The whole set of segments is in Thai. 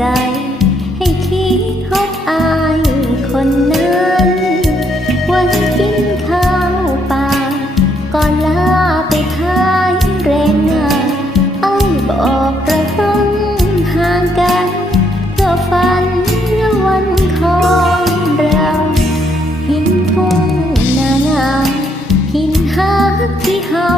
ใจ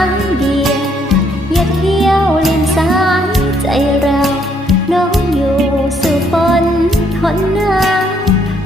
างเดียวอย่าเที่ยวเล่นสายใจเรา น้องอยู่สู่ฝนทนหนาว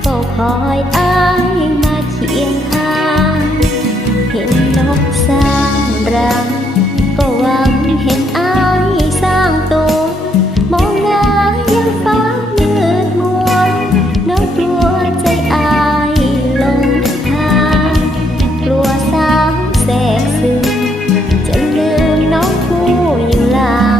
เฝ้าคอยอ้ายมาเคียง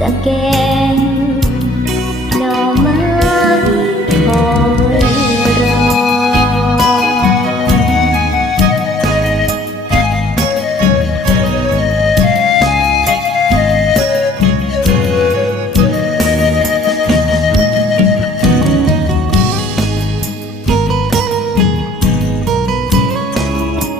สแก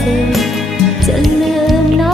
สุจะลืมน้อง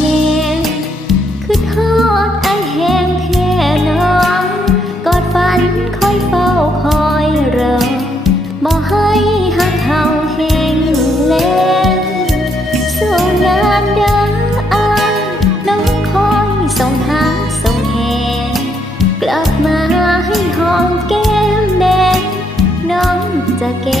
จะแก้